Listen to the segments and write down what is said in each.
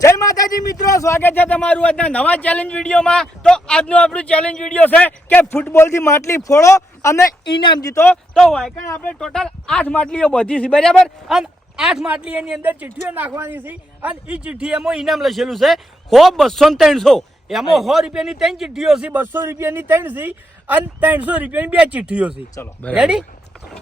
જય માતાજી મિત્રો સ્વાગત છે તમારું આજના નવા ચેલેન્જ વિડીયોમાં. તો આજનો આપણું ચેલેન્જ વીડિયો છે કે ફૂટબોલથી માટલી ફોડો અને ઇનામ જીતો. તો વાયકણ આપણે ટોટલ આઠ માટલીઓ બધી છે બરાબર? અને આઠ માટલી એની અંદર ચિઠ્ઠીઓ નાખવાની છે અને એ ચિઠ્ઠી એમાં ઇનામ લખેલું છે. હો બસો ને ત્રણસો. એમાં સો રૂપિયાની ત્રણ ચિઠ્ઠીઓ છે બસો રૂપિયાની ત્રણ છે અને ત્રણસો રૂપિયાની બે ચિઠ્ઠીઓ છે. ચલો. રેડી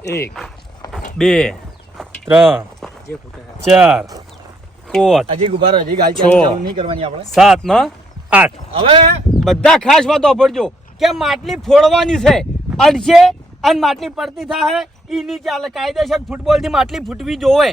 એક બે ત્રણ ચાર પાંચ હજી ગુબારો હજી ગાલ ચાલુ નહીં કરવાની આપણે. સાત ને આઠ. હવે બધા ખાસ વાતો પડજો કે માટલી ફોડવાની છે અડશે અને માટલી પડતી થાય ઈ નહીં ચાલે. કાયદેસર ફૂટબોલથી માટલી ફૂટવી જોવે.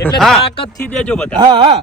એટલે. તાકાતથી દેજો બધા. હા હા.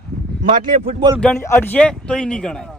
માટલી ફૂટબોલ ગણ અડશે તો ઈ નહીં ગણાય.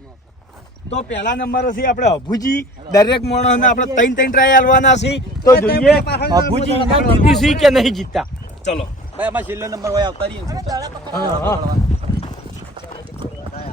તો પહેલા નંબર છે આપણે અભુજી. દરેક માણસને આપણે ત્રણ ત્રણ ટ્રાય આલવાના છે. તો જોઈએ અભુજી જીતી છે કે નહીં જીતતા. ચલો. ભાઈ આમાં છેલ્લો નંબર હોય આવતા રહીએ.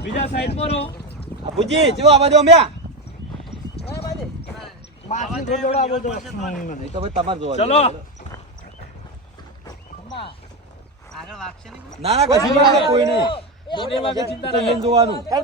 બીજા સાઈડ પર. ભુજી જો આવા દો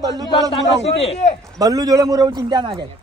બલ્લુ જોડે હું રહું. સીધી. બલ્લુ જોડે હું રહું ચિંતા ના કરે.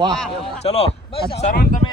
વાહ. ચલો. શરણ તમે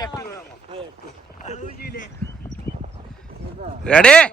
રેડી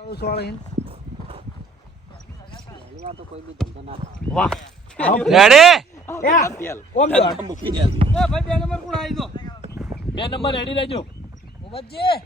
વાહ. રેડી ઓમ મૂકી દે. બે નંબર રેડી રહેજો. બજી.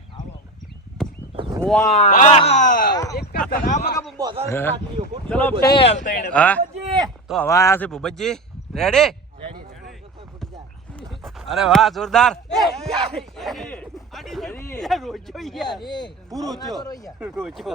તો હવે આયા છે ભૂપતજી રેડી અરે વાહ જોરદાર. રોજો યાર. પૂરું થયો. રોજો.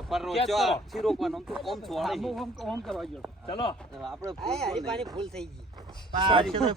પર રોજો. કેસ. કરો. આ છીરોકવાનો. આમ તો કોમ છોડે નહીં. ચલો. આપણે ફૂટબોલ નહીં.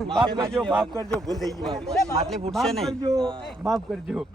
માફ કરજો માફ કરજો ભૂલ થઈ ગઈ માટલી ફૂટશે નહીં. માફ કરજો.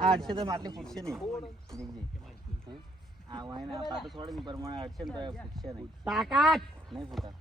આ તો માટલી ફૂટશે નહીં. આ વાયને પાટો છોડે ને પ્રમાણે અડશે ને તો ફૂટશે નહીં. તાકાત! નહીં ફૂટા.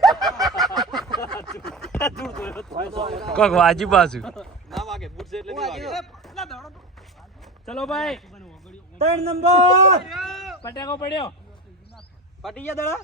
કોક વાજી પાછું. ના વાગે ફૂટશે એટલે નહીં લાગે. ચલો ભાઈ. ત્રણ નંબર. પટાકો પડ્યો. પટી ગયા દડા?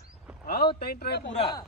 હાઉ ત્રણ ટ્રાય પૂરા.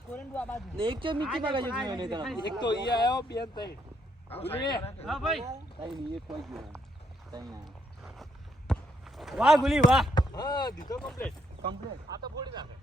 ને એક તો નીચે ભાગા જો નહીં તરફ. એક તો ઈ આયો બે ને ત્રણ. ભૂલી હા ભાઈ. તઈ નહીં, એક કોઈ ગયો ના. વાહ ગુલી વાહ. હા દીધો કમ્પ્લીટ કમ્પ્લીટ આ તો ફોડી નાખે.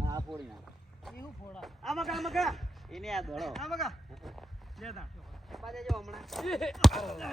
હા, આ ફોડી નાખે. એવું ફોડા. આ મકા એને આ દોડો. આ મકા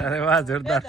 અરે વાહ જોરદાર.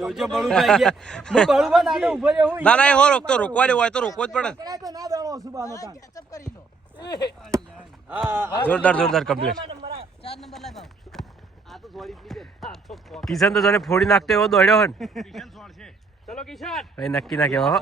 જોજો બળુભાઈ હું બળુભા નાડે ઊભો રહ્યો હું ના ના એ હો રોકતો રોકવાની હોય તો રોકવો જ પડે. ના સુબાનો. જોરદાર જોરદાર કમ્પ્લીટ આ તો જ કિશન તો જોને ફોડી નાખતો એવો દોડ્યો હોય ને. ચલો કિશન. ભાઈ નક્કી ના કહેવા હો.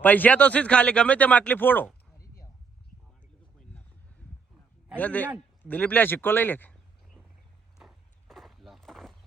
પૈસા તો સીધ ખાલી ગમે તે માટલી ફોડો. દિલીપ લે સિક્કો લઈ લે.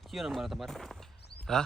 કયો નંબર તમારે? હા?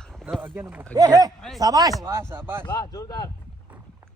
હે શાબાશ. વાહ, શાબાશ. વાહ જોરદાર.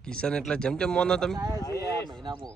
કિશન એટલે જેમ જેમ મોનો તમે. મહિનામાં.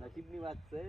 નસીબની વાત છે.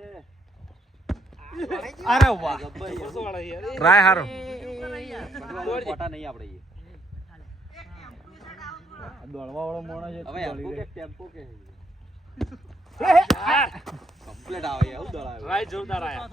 અરે વાહ ટ્રાય હારો. બધું નહીં આપણે દોડવા વાળો મોણો છે હવે ટેમ્પો કે ટેમ્પો કે હે. હે. કમ્પ્લીટ આવે એવું દળાવે ટ્રાય જોરદાર આયા.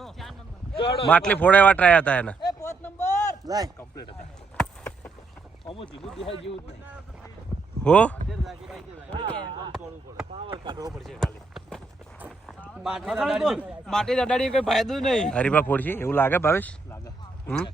માટલી ફોડે એવા ટ્રાય હતા એના. લાઈ કમ્પ્લીટ હતા. અમો ધીમું દેખાય જેવું જ નહીં. હો? પાવર કાઢવો પડશે ખાલી. માટી દડાડી કોઈ ફાયદો નહીં. હરીબા ફોડશે? એવું લાગે ભાવેશ? લાગે. હમ?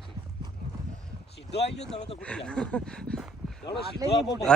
સીધો આવી ગયો તળો તો ફૂટી જાય.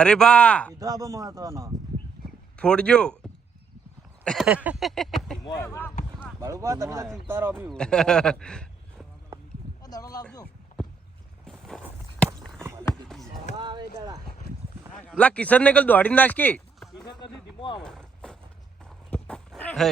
હરીબા! સીધો આપો મહત્વનો. ફોડજો. બરોબર તમે તો ચિંતા રહો બી. લા કિશન ને કલ દોડી નાખ કે. કિશન કદી ધીમો આવે હે.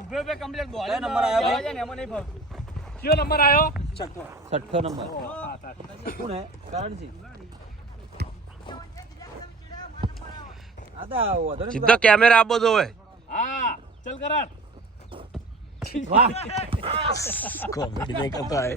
ઉભે ઉભે કમ્પ્લીટ બોલ નંબર આયો ભાઈ? એમાં નહીં ફાવતું. કયો નંબર આવ્યો છઠ્ઠો. નંબર. કોણ હે? કરણસિંહ આ તો વધુ નહીં સીધો કેમેરા આપો હોય. હા ચલ કરાર કોમેડી નહીં કરતો આ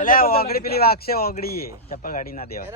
એટલે ઓગળી પેલી વાગશે ઓગળી એ. ચપ્પલ ગાડી ના દેવા.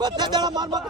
બધા જણા માર માર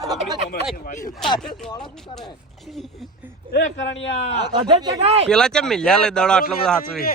એ કરણિયા. અધે ચગાય પેલા ચમ મિલ્યા લે દડો આટલો બધો હાચવી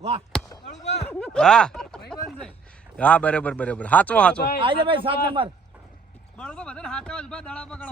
વાહ. હા. હા બરાબર બરાબર. હાચો હાચો. આજે ભાઈ સાત નંબર.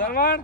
સરવણ.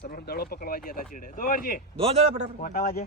સરવણ દડો પકડવા ગયા હતા ચીડે દોડજે દોડ દોડ ફટાફટ. ખોટા જે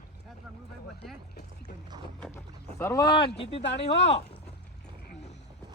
સરવણ કીતી તાણી હો.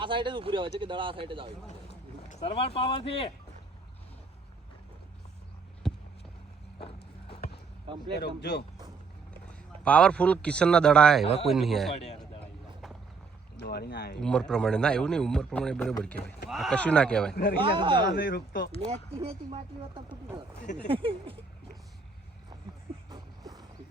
આ સાઈડે જ ઉભું રહેવા છે કે દડા આ સાઈડે જ આવે? સરવણ પાવરથી કમ્પ્લીટ રૂકજો. પાવરફુલ કિશનના દડા એવા કોઈ નહીં આયા દોડી ના આવે ઉંમર પ્રમાણે. ના એવું નહીં ઉંમર પ્રમાણે બરાબર કહેવાય. કશું ના કહેવાય.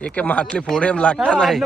એ કે માટલી ફોડે એમ લાગતા નહીં.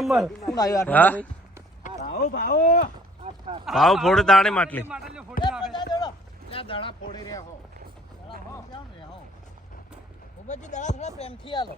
ફોડે કોણ માટલી. હા ફોડી રહ્યા ભાવ ફોડે દાદા થોડા પ્રેમથી આલો.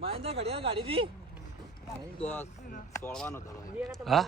મહેન્દ્ર ઘડિયાળ ગાડી દી સોળવાનો દડો હા?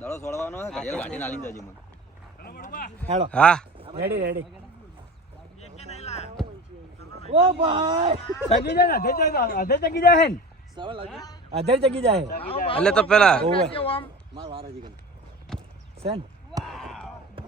દડો સોળવાનો ઘડિયાળ ગાડી ના લીધા મને. હેલો હા. રેડી રેડી ઓ ભાઈ. ચગી જાય અધે ચગી જાય હે ને? સવાલ લાગી. અધે ચગી જાય એટલે તો પેલા માર વાર હજી કન સેન.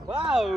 વાવ.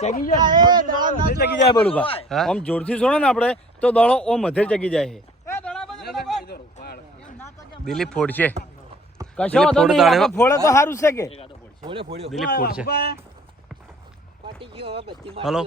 ચગી જાય. જાય બોલું ભાઈ આમ જોરથી છોડો ને આપણે તો દડો ઓમ અધે ચગી જાય છે. દિલીપ કશો ફોડ તાણે આપણે ફોડે તો સારું છે કે. દિલીપ ફોડશે. પાટી ગયો હવે બધી હલો.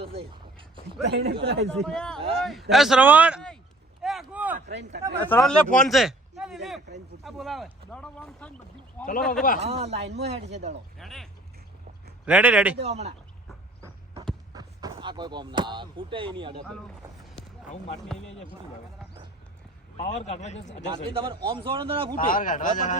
એ શ્રવણ. શ્રવણ લે ફોન છે. ચલો ભગવા હા લાઈનમાં હેડ છે દડો. રેડી? રેડી દેવા હમણા. આ કોઈ કોમ ના ફૂટે નહીં અડે આવું માટલી લઈ જાય ફૂટી જાય. પાવર કાઢવા જશે બાકી તમારે ઓમ સોણ ના ફૂટે પાવર કાઢવા જણા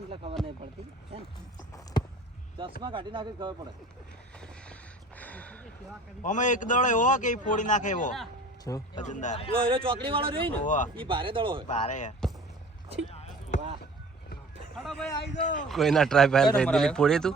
એટલે ખબર નહીં પડતી. ચશ્મા કાઢી નાખે ખબર પડે. અમે એક દડો એવો કે ફોડી નાખે એવો. જો એનો ચોકડી વાળો રહી ને? એ ઈ ભારે દડો હોય. ભારે. કોઈના ટ્રાય ફાઇલ થઈ દિલ્હી ફોડે તું?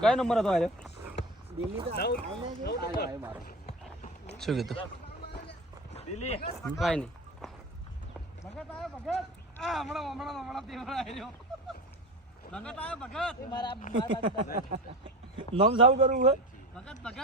કયો નંબર હતો આયો શું કીધું? કઈ નહીં. નામ સાવ કરવું હોય ભગત જ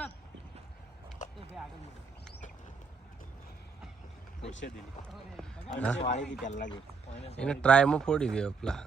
એને ટ્રાયમાં ફોડી દે પેલા.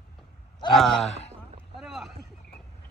હા.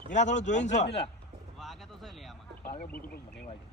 પેલા થોડું જોઈને છો? પેલા વાગે તો છે લે આમાં. પાગા બૂટ ઉપર મને વાગે.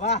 વાહ.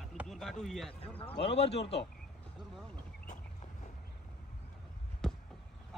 આટલું જોર યાર. બરોબર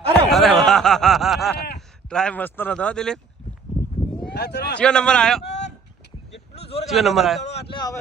અરે ટ્રાય મસ્ત નતો દિલીપ. ચિયો નંબર આવ્યો ચિયો જોર નંબર આવ્યો આટલે આવે.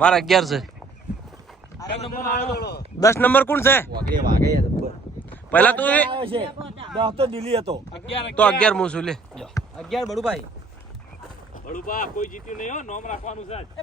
મારા અગિયાર છે. દસ નંબર કોણ છે? પહેલા તું દસ તો દિલ્હી હતો. અગિયાર તો અગિયાર. હું છું લે. અગિયાર બડુભાઈ. બળુબા કોઈ જીત્યું નહીં હો નોમ રાખવાનું છે નંબર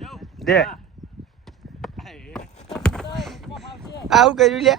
જો દે. આવું કર્યું લે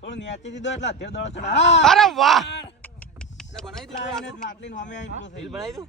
થોડું નેચી દીધો એટલે અત્યારે દોડો ચડા. અરે વાહ! બનાવી માટલી નું અમે દઉં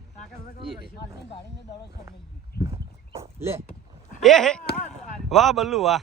લે. એ હે વાહ બલ્લુ વાહ.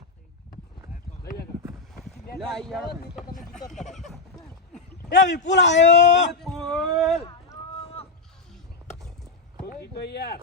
છૂટી તો યાર.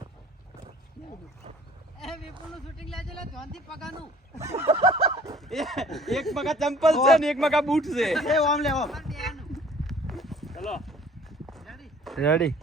એ વિપુલનું શૂટિંગ લાજો લે જોનથી પગાનું એક મગા ચંપલ છે ને એક મગા બૂટ છે. એ ઓમ લે ઓમ. ચલો. રેડી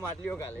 માટલીઓ ગાલે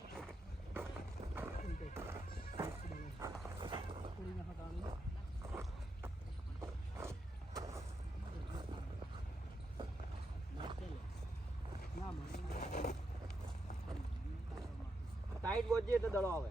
ટાઈટ બોજીએ તો દડો આવે.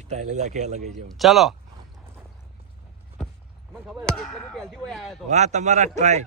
સ્ટાઇલ રાખી અલગ છે ચલો. મને ખબર હતી એટલે હું પહેલથી ઓય આયો તો. વાહ તમારા ટ્રાય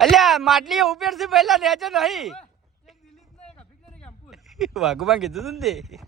અલ્યા માટલી ઉપરથી પહેલા નેચે નહીં. વાઘુમાં કીધું તું ને તે.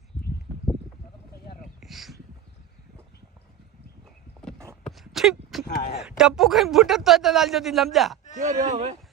ટપ્પુ કઈ ફૂટત તો તો લાલ જતી લમજા. કોઈ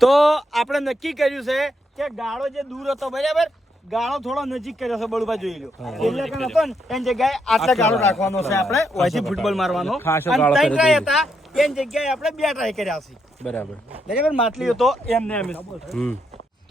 તો આપણે નક્કી કર્યું છે કે ગાળો જે દૂર હતો બરાબર? ગાળો થોડો નજીક કર્યો છે બળુભા જોઈ લો એટલે કે હતો ને એની જગ્યાએ આટલા ગાળો રાખવાનો છે આપણે. ઓયથી ફૂટબોલ મારવાનો. ખાસો અને ગાળો ત્રણ કર્યો ટ્રાય હતા એની જગ્યાએ આપણે બે ટ્રાય કર્યા છે. બરાબર. બરાબર? માટલી હતો એમને એમ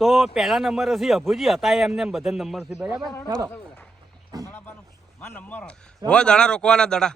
તો પહેલા નંબર હશે અભુજી હતા એમને એમ બધા નંબર છે બરાબર? ચાલો. હો દડા રોકવાના દડા.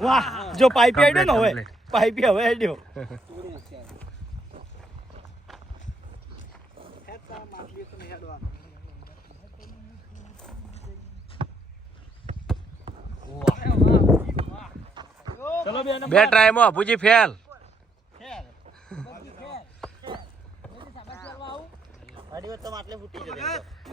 વાહ જો પાઇપી આડ્યો ને હવે પાઇપી હવે આડ્યો બે ટ્રાયમાં અભુજી ફેલ અઢી વખત તો માટલે ફૂટી જશે.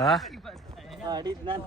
હા? જ ના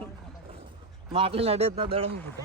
માટલે લડે જ ના દડો ફૂટે.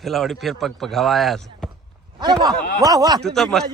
પેલા વળી ફેર પગ પગાવા આયા છે. અરે વાહ વાહ વાહ. તું તો મસ્ત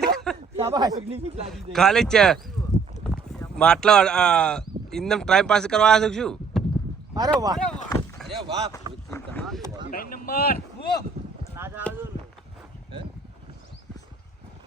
ખાલી છે. માટલો ઇન્દમ ટાઈમ પાસ કરવા આવ્યા છું અરે વાહ. અરે વાહ ભૂતસિંહ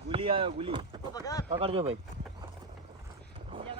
ગુલી આવ્યો ગુલી. પકડજો ભાઈ.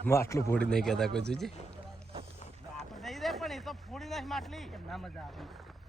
માટલું ફોડી નહીં કહેતા કોઈ જોજે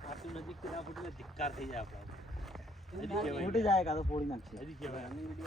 આટલું નજીકથી ના ફૂટીને ધિક્કાર થઈ જાય આપણે ફૂટી જાય કાં તો ફોડી નાખશે.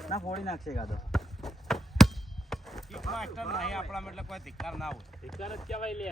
ના ફોડી નાખશે કાં તો. ધિક્કાર જ કહેવાય લે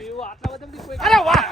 એવું? આટલા બધા કોઈ અરે વાહ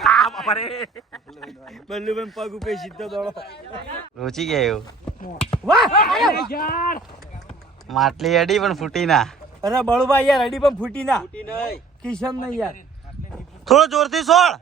બલ્લુભાઈ પગ ઉપર સીધો દોડો રોચી ગયા એવું માટલી અડી પણ ફૂટી ના. અરે બળુભાઈ યાર અડી પણ ફૂટી ના. નહીં. કિશન નહીં યાર. થોડો જોરથી છોડ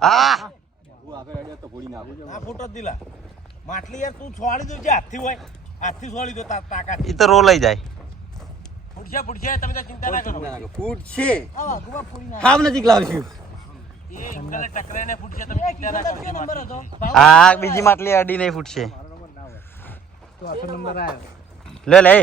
હા ફૂટો જ દિલા. માટલી યાર તું છોડી દો જે હાથથી હોય. હાથથી છોડી દો તા- તાકાત એ તો રો લઈ જાય. ફૂટશે ફૂટશે તમે ચિંતા ના કરો. ફૂટ છે હાવ નજીક લાવશું એ ઇન્ટરનેટ ટકરાઈને ફૂટશે તમે ચિંતા ના કરો. હા બીજી માટલી અડી નહીં ફૂટશે. લે લે.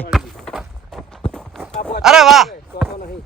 વાહ.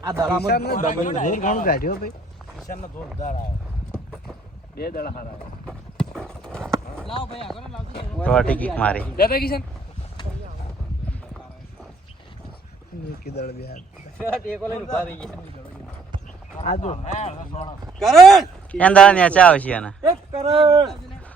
આ દડામાં ડબલ ઘણું ઘણું કાઢ્યો ભાઈ. કિશનનો જોરદાર આવ્યો બે દડા હારા ટોટી કિક મારી. બે બે કિશન ટેકો લઈને ઊભા રહી ગયા. એન દાડા નેચે આવશે એને.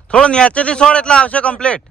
થોડો નેચેથી છોડ એટલે આવશે કમ્પ્લીટ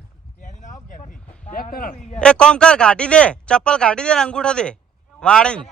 એક કોમ કર ઘાટી દે ચપ્પલ ઘાટી દે ને અંગૂઠો દે. વાળીને.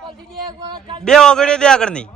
બે ઓગળી દે આગળની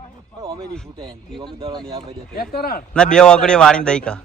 ના બે ઓગળી વાળીને દઈ કા.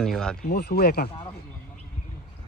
નહીં વાગે. હું શું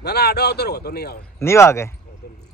ના ના આડો આવતો રહો તો નહીં આવે. નહીં વાગે.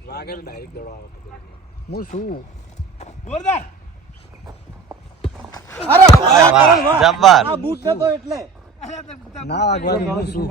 વાગે તો ડાયરેક્ટ દડો આવે. હું શું? જોરદાર. વાહ, જબ્બર. બૂટ નતો એટલે. ના વાગવાનું શું?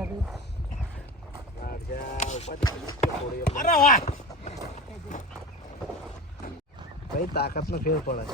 ભાઈ તાકાત નો ફેર પડે.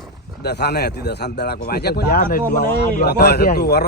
દસાને હતી દસાન દડાકો. વાજે મને તું વર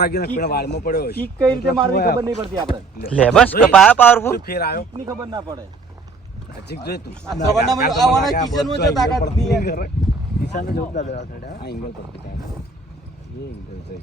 વાળમાં પડ્યો. કઈ રીતે મારવી ખબર નહીં પડતી આપણે. લે. બસ પાયા પાવરફુલ ફેર આવ્યો. ની ખબર ના પડે. નજીક જોઈ તું. સવારનામાં આવવાના કિચનમાં જો તાકાત. જોરદાર દડા. આ એંગલ પર એ એંગલ જોઈ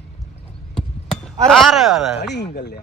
અરે! અરે ઘડી એંગલ લે.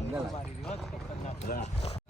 એંગલ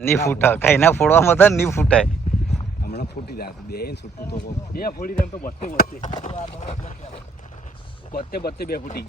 ની ફૂટા કઈ ના ફોડવામાં તો ની ફૂટાય હમણાં ફૂટી જાય બે ને છૂટું તો કોક. બે ફૂટી તેમ તો બત્તે બત્તે. બત્તે બત્તે બે ફૂટી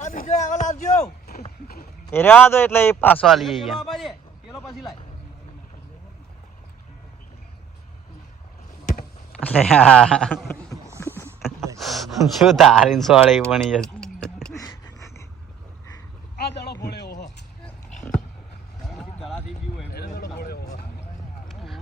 આ બીજો આગળ આવજો એ રહેવા દો એટલે એ પાછો આલી પેલો ગયા પેલો પછી લાય. એટલે આ શું તારીન સોળે પણ યાર આ દડો ફોડે ઓહો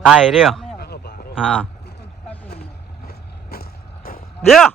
હા. એ રહ્યો. હા. દ્યો.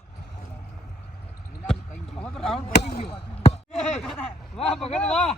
વાહ ભગત વાહ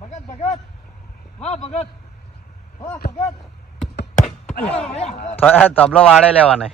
ભગત ભગત. વાહ ભગત. વાહ ભગત. તબલો વાળે લેવાને.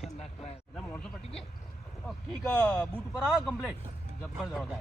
ઠીક બૂટ ઉપર આવો કમ્પ્લીટ જબ્બર દડો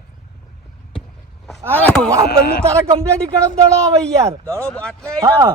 અરે વાહ બલ્લુ તારા કમ્પ્લેટ કડમ દડો આવે યાર. દડો આટલે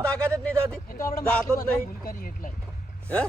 તાકાત જ નહીં થતી? એ તો આપણે જાતો જ નહીં. ભૂલ કરી એટલે. હે?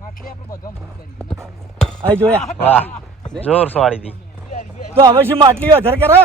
માટલી આપણે બધા ભૂલ કરી. અહીં જોયા. વાહ. જોર સોળી દી. તો હવે શું માટલી વધારે કરે.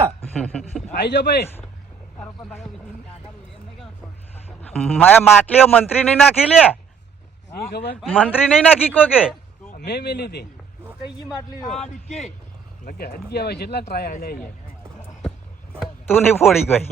આઈ ભાઈ. મારે માટલીઓ મંત્રી નહીં નાખી લે. મંત્રી નહીં નાખી કો કે મેં આલ્યા યાર તું નહીં ફોડી કોઈ.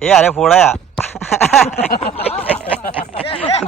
એ અરે ફોડાયા.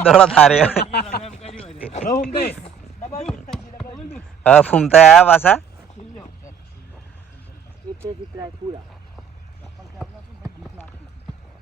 દડો થારે હલો હું ફૂમતા આયા પાછા.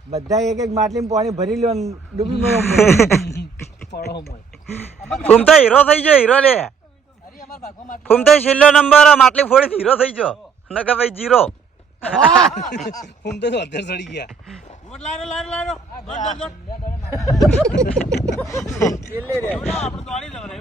બધા એક એક માટલી પાણી ભરી લો ડૂબી મળો ફૂમતો હીરો થઈ ગયો હીરો લે. ફૂમતો છેલ્લો નંબર આ માટલી ફોડી હીરો થઈ ગયો. નકર ભાઈ જીરો. ફૂમતો તો અધર ચડી ગયા.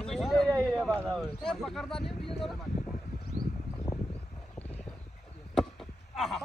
સરવણાઈ જાય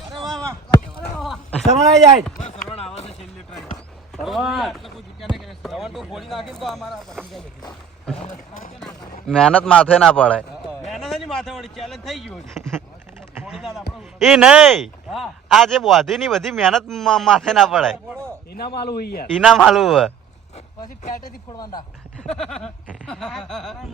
શ્રવણ તો ફોડી નાખીને તો અમારા પતી જાય. બધી. મહેનત માથે ના પડે. એ નહીં. આજે આ જે બોધી ની બધી મહેનત માથે ના પડે. ઇનામ આલું હોય. યાર ઈનામ આલું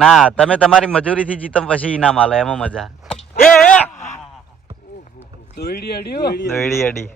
ના તમે તમારી મજૂરી થી જીતમ પછી ઇનામ આલે. એમાં મજા. એ! દોયડી અડ્યો દોયડી અડી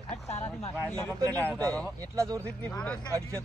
એટલા જોરથી જ નહીં ફૂટે. અડશે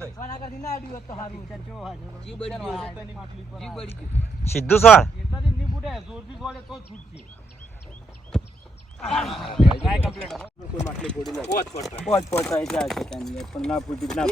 ગયો. સીધું સોળ એટલાથી જ નહીં ફૂટે. જોરથી બોલે તો જ છે ના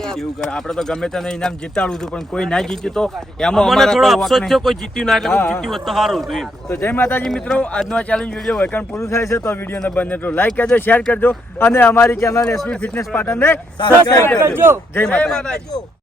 ના તો ગમે તેને ઇનામ હતું પણ કોઈ ના જીત્યું તો એમાં મને થોડો અફસોસ કોઈ જીત્યું ના એટલે જીત્યું હોત તો સારું હતું તો જય માતાજી મિત્રો આજનો આ ચેલેન્જ વીડિયો વૈકણ પૂરું થાય છે તો વિડીયોને બંને તો લાઈક કરજો શેર કરજો અને અમારી ચેનલ એસપી ફિટનેસ પાટણને સબસ્ક્રાઇબ કરજો. જય માતાજી.